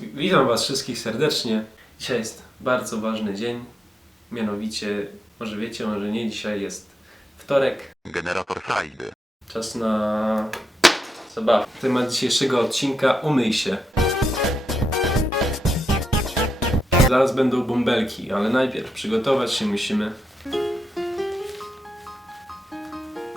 Witam Was wszystkich serdecznie. Dzisiaj jest bardzo ważny dzień. Mianowicie, może wiecie, może nie, dzisiaj jest wtorek. Generator frajdy. Czas na zabawę. Temat dzisiejszego odcinka umyj się. Zaraz będą bąbelki, ale najpierw przygotować się musimy.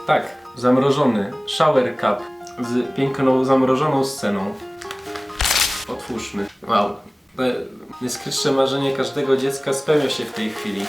Tak, zamrożony shower cup z piękną zamrożoną sceną. Otwórzmy. Wow. Najskrytsze marzenie każdego dziecka spełnia się w tej chwili.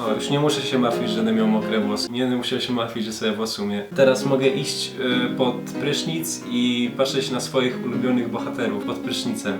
O, już nie muszę się martwić, że będę miał mokre włosy. Nie musiał się martwić, że sobie włosy umie. Teraz mogę iść y, pod prysznic i patrzeć na swoich ulubionych bohaterów pod prysznicem.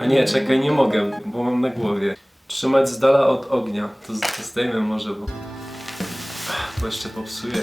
A nie, czekaj, nie mogę, bo mam na głowie. Trzymać z dala od ognia. To, to może, bo... Bo jeszcze popsuję.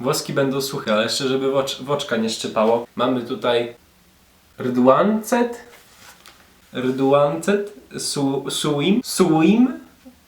Włoski będą suche, ale jeszcze żeby wocz, woczka nie szczypało. Mamy tutaj rdłancet, rdłancet, su, suim, suim,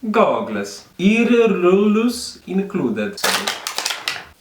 goggles. Irrulus included.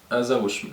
A załóżmy.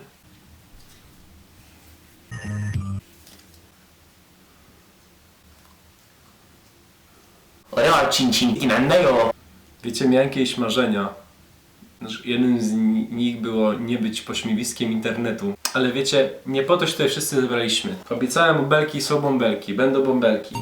Wiecie, miałem jakieś marzenia. Znaczy, Jednym z ni- nich było nie być pośmiewiskiem internetu. Ale wiecie, nie po to się tutaj wszyscy zebraliśmy. Obiecałem bąbelki, są bąbelki, będą bąbelki.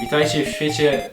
Witajcie w świecie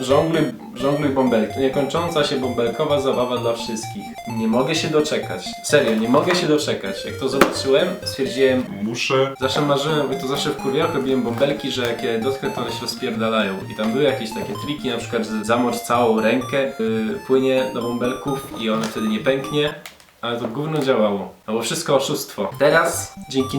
żongli, żongli bąbelki. Niekończąca się bąbelkowa zabawa dla wszystkich. Nie mogę się doczekać. Serio, nie mogę się doczekać. Jak to zobaczyłem, stwierdziłem, Muszę. Zawsze marzyłem, i to zawsze w kuriach robiłem bąbelki, że jak je dotknę, to one się rozpierdalają. I tam były jakieś takie triki, na przykład, że zamocz całą rękę, yy, płynie do bąbelków i one wtedy nie pęknie. Ale to gówno działało. To było wszystko oszustwo. Teraz, dzięki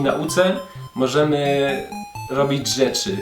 nauce, możemy robić rzeczy.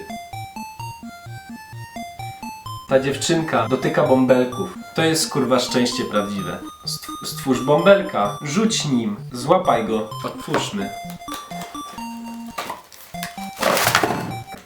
Ta dziewczynka dotyka bąbelków. To jest kurwa szczęście prawdziwe. Stw- Stwórz bąbelka, rzuć nim, złapaj go, otwórzmy.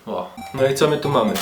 O, no i co my tu mamy?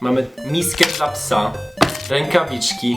Mamy miskę dla psa, rękawiczki.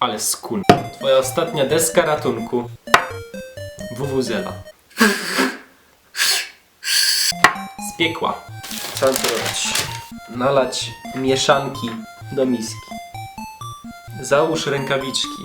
Ale skun. Twoja ostatnia deska ratunku. Wuwuzela. Z piekła. Tu robić? Nalać mieszanki do miski. Załóż rękawiczki.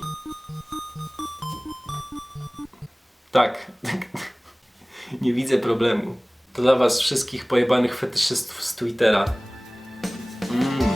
Tak. Nie widzę problemu. To dla was wszystkich pojebanych fetyszystów z Twittera. Mm.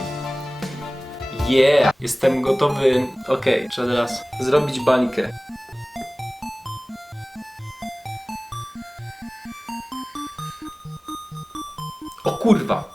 Yeah! Jestem gotowy. Okej, trzeba teraz zrobić bańkę. Kurwa!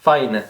Fajne.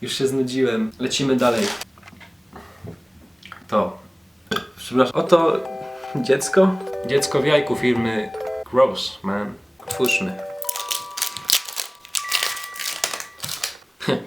Już się znudziłem. Lecimy dalej. To. Przepraszam. Oto dziecko. Dziecko w jajku firmy Grossman. Otwórzmy.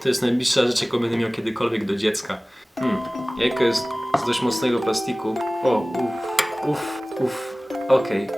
To jest najbliższa rzecz, jaką będę miał kiedykolwiek do dziecka. Hmm. Jajko jest z dość mocnego plastiku. O, uff, uff, uff. Okej.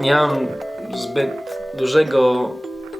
Nie mam zbyt dużego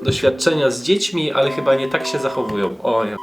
doświadczenia z dziećmi, ale chyba nie tak się zachowują. O, ja.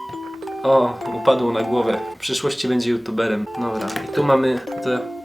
o upadło na głowę. W przyszłości będzie youtuberem. Dobra, i tu mamy te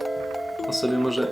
osoby może...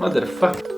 Motherfuck.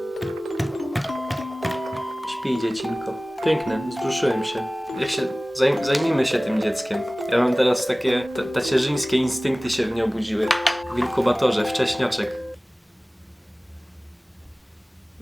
Śpi dziecinko. Piękne, wzruszyłem się. Jak się... Zajm, zajmijmy się tym dzieckiem. Ja mam teraz takie... Ta, tacierzyńskie instynkty się w nie obudziły. W inkubatorze, wcześniaczek.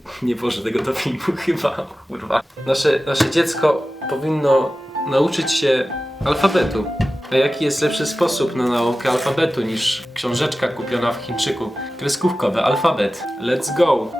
Nie włożę tego do filmu chyba, kurwa. Nasze, nasze dziecko powinno nauczyć się alfabetu. A jaki jest lepszy sposób na naukę alfabetu niż książeczka kupiona w Chińczyku? Kreskówkowy alfabet. Let's go.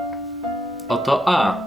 Oto A.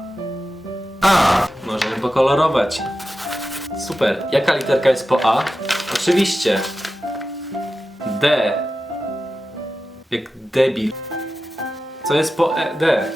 A. Możemy pokolorować. Super. Jaka literka jest po A? Oczywiście. D. Jak debil. Co jest po e D?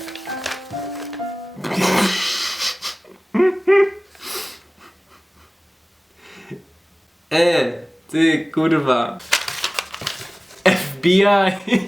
E, ty kurwa. FBI.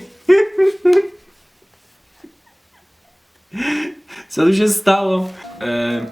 Co tu się stało? E,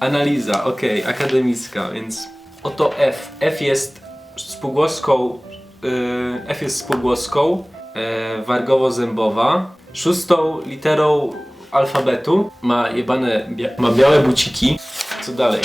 analiza, okej, akademicka, więc oto F. F jest spółgłoską, e, F jest spółgłoską e, wargowo-zębowa. Szóstą literą alfabetu ma jebane, bia ma białe buciki. Co dalej?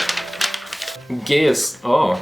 G jest, o,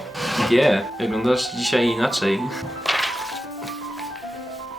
G. Wyglądasz dzisiaj inaczej.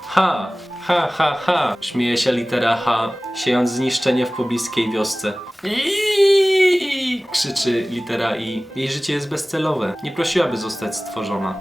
H. Ha, ha, ha. Śmieje się litera H, siejąc zniszczenie w pobliskiej wiosce. Iiii, krzyczy litera I. Jej życie jest bezcelowe. Nie prosiłaby zostać stworzona.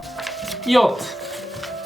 J.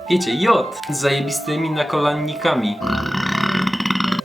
Wiecie, J. Z zajebistymi nakolannikami.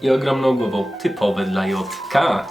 I ogromną głową. Typowe dla J. K.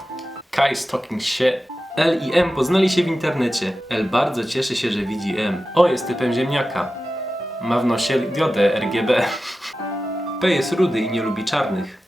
K is talking shit. L i M poznali się w internecie. L bardzo cieszy się, że widzi M. O jest typem ziemniaka. Ma w nosie diodę RGB. P jest rudy i nie lubi czarnych.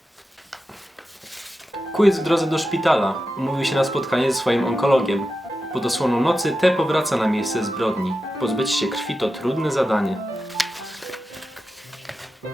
Q jest w drodze do szpitala. Umówił się na spotkanie ze swoim onkologiem. Pod osłoną nocy T powraca na miejsce zbrodni. Pozbyć się krwi to trudne zadanie.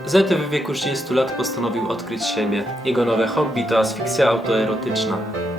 Z w wieku 30 lat postanowił odkryć siebie. Jego nowe hobby to asfiksja autoerotyczna.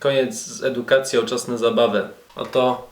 Koniec z edukacją, czas na zabawę. Oto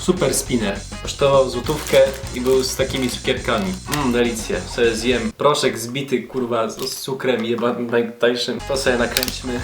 super spinner. Kosztował złotówkę i był z takimi cukierkami. Mmm, delicje. Sobie zjem. Proszek zbity, kurwa, z, z cukrem jeba najtańszym. To sobie nakręćmy.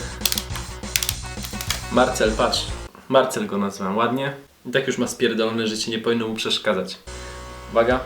Marcel, patrz. Marcel go nazywam, ładnie? I tak już ma spierdolone życie, nie powinno mu przeszkadzać. Uwaga.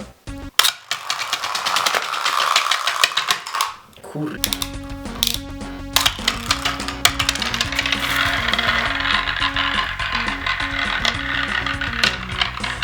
Kur...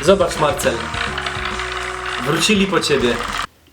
Zobacz Marcel. Wrócili po ciebie.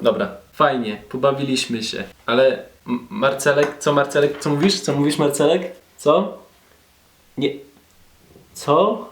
Dobra, fajnie, pobawiliśmy się. Ale Marcelek, co Marcelek, co mówisz? Co mówisz Marcelek? Co? Nie. Co?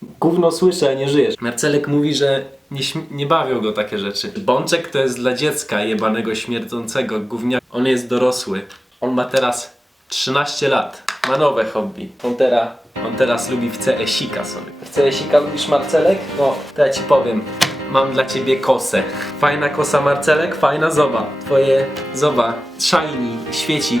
Gówno słyszę, nie żyjesz. Marcelek mówi, że nie, nie bawią go takie rzeczy. Bączek to jest dla dziecka jebanego, śmierdzącego gównia. On jest dorosły. On ma teraz 13 lat. Ma nowe hobby. On teraz, on teraz lubi w CS-ika sobie. W CS-ika lubisz Marcelek? No, to ja ci powiem. Mam dla ciebie kosę. Fajna kosa Marcelek? Fajna zoba. Twoje zoba. Shiny, świeci.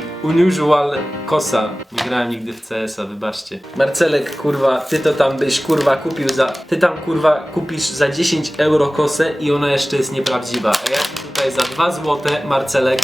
Unusual kosa. Nie grałem nigdy w CS-a, wybaczcie. Marcelek, kurwa, ty to tam byś kurwa kupił za... Ty tam kurwa kupisz za 10 euro kosę i ona jeszcze jest nieprawdziwa. A ja ci tutaj za 2 złote, Marcelek,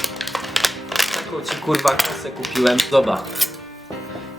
taką ci kurwa kosę kupiłem. Zoba.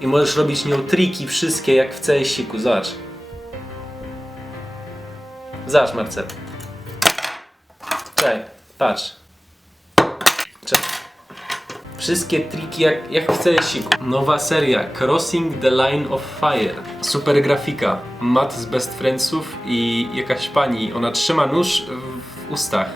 I możesz robić nią triki wszystkie jak w CS-iku, zobacz. Zobacz Marcel. Czekaj, patrz. Czekaj. Wszystkie triki jak, jak w CS-iku. Nowa seria Crossing the Line of Fire. Super grafika. Matt z Best Friendsów i jakaś pani. Ona trzyma nóż w ustach.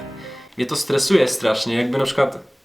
Mnie to stresuje strasznie, jakby na przykład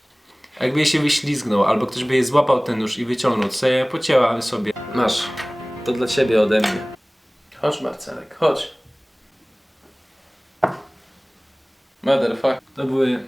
jakby jej się wyślizgnął, albo ktoś by jej złapał ten nóż i wyciągnął, to sobie pocięła sobie. Masz. To dla ciebie ode mnie. Chodź Marcelek, chodź. Motherfuck. To były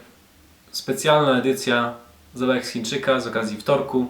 specjalna edycja Zabawek z Chińczyka z okazji wtorku.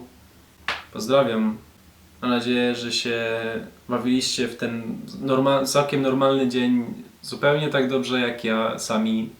Pozdrawiam. Mam nadzieję, że się bawiliście w ten normal, całkiem normalny dzień zupełnie tak dobrze jak ja sami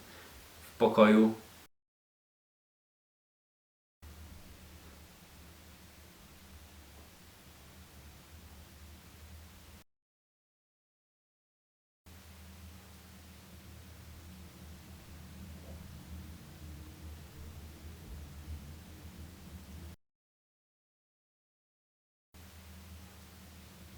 w pokoju.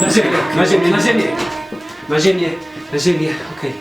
Na ziemię, na ziemię, na ziemię! Na ziemię, na ziemię, okej.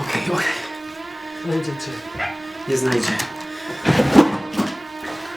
Okej, okej. Znajdzie cię. Nie znajdzie.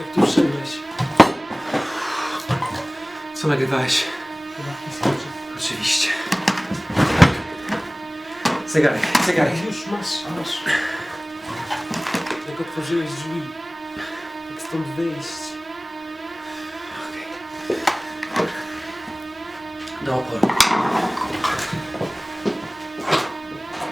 Jak tu wszedłeś? Co nagrywałeś? Oczywiście. Zegarek, zegarek. Już masz, masz. Jak otworzyłeś drzwi. Jak stąd wyjść. Do oporu.